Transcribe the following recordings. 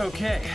Okay,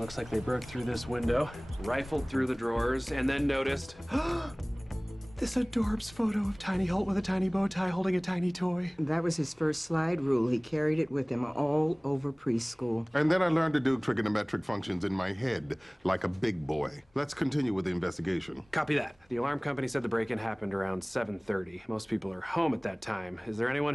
looks like they broke through this window, rifled through the drawers, and then noticed this adorbs photo of Tiny Holt with a tiny bow tie holding a tiny toy. That was his first slide rule. He carried it with him all over preschool. And then I learned to do trigonometric functions in my head like a big boy. Let's continue with the investigation. Copy that. The alarm company said the break-in happened around 7:30. Most people are home at that time. Is there anyone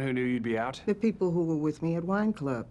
who knew you'd be out? The people who were with me at Wine Club.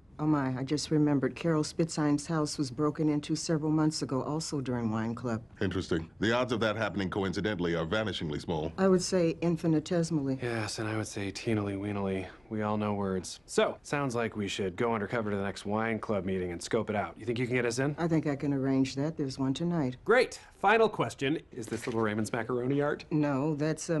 Oh my, I just remembered Carol Spitzheim's house was broken into several months ago, also during Wine Club. Interesting. The odds of that happening coincidentally are vanishingly small. I would say infinitesimally. Yes, and I would say teenily weenily. We all know words. So, sounds like we should go undercover to the next wine club meeting and scope it out. You think you can get us in? I think I can arrange that. There's one tonight. Great. Final question. Is this little Raymond's macaroni art? No, that's a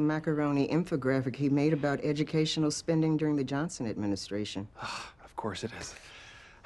macaroni infographic he made about educational spending during the Johnson administration. Ah, Of course it is.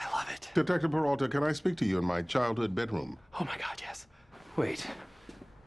I love it. Detective Peralta, can I speak to you in my childhood bedroom? Oh my god, yes. Wait.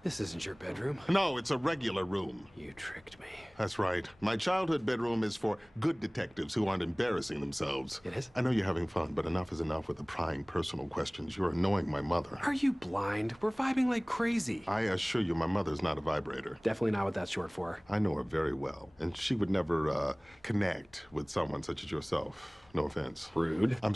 This isn't your bedroom. No, it's a regular room. You tricked me. That's right. My childhood bedroom is for good detectives who aren't embarrassing themselves. It is? I know you're having fun, but enough is enough with the prying personal questions. You're annoying my mother. Are you blind? We're vibing like crazy. I assure you, my mother's not a vibrator. Definitely not what that's short for. I know her very well, and she would never uh, connect with someone such as yourself. No offense. Rude. I'm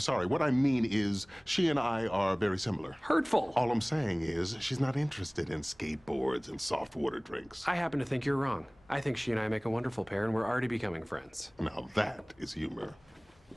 sorry. What I mean is, she and I are very similar. Hurtful. All I'm saying is, she's not interested in skateboards and soft water drinks. I happen to think you're wrong. I think she and I make a wonderful pair, and we're already becoming friends. Now that is humor.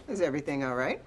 Is everything all right?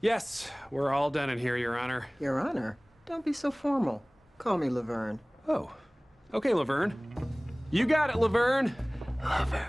Yes, we're all done in here, Your Honor. Your Honor, don't be so formal. Call me Laverne. Oh. Okay, Laverne. You got it, Laverne. Laverne.